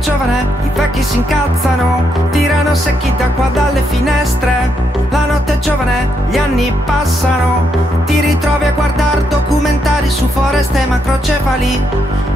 giovane, i vecchi si incazzano, tirano secchi d'acqua dalle finestre. La notte è giovane, gli anni passano, ti ritrovi a guardare documentari su foreste e macrocefali.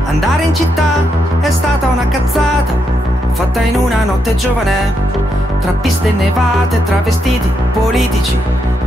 Andare in città è stata una cazzata, fatta in una notte giovane, tra piste nevate, travestiti politici,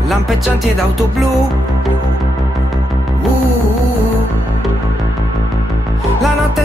lampeggianti ed auto blu.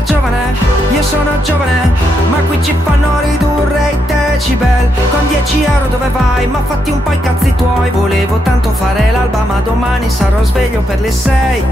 Giovane, io sono giovane, ma qui ci fanno ridurre i decibel. Con 10 euro dove vai? Ma fatti un po' i cazzi tuoi. Volevo tanto fare l'alba, ma domani sarò sveglio per le 6.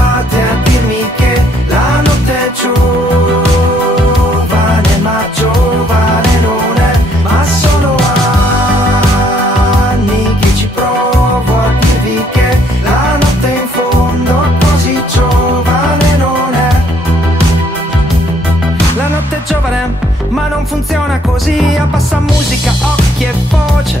Ma non funziona così. Abbassa musica, occhi e voce.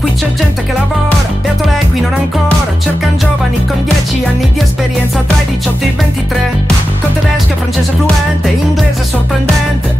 Qui c'è gente che lavora, beato lei qui non ancora. Cercan giovani con 10 anni di esperienza tra i 18 e i 23. Con tedesco e francese fluente, inglese sorprendente,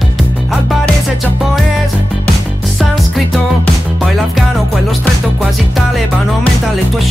albanese e giapponese, sanscrito. Poi l'afgano, quello stretto quasi talebano, aumenta le tue chance.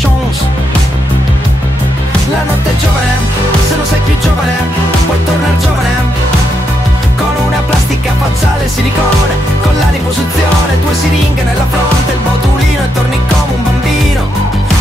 Fronte, il botulino e torni come un bambino.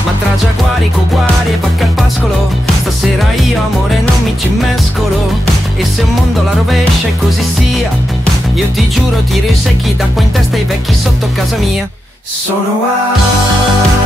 Ma tra giaguari, coguari e pacca al pascolo, stasera io amore non mi ci mescolo. E se un mondo la rovescia e così sia, io ti giuro tiro i secchi d'acqua in testa ai vecchi sotto casa mia. Sono anni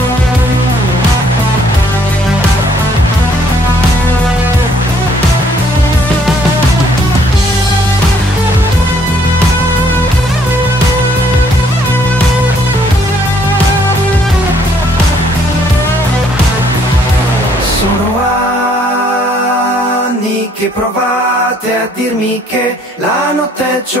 che provate a dirmi che la notte è giovane,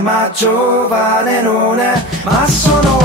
ma giovane non è. Ma sono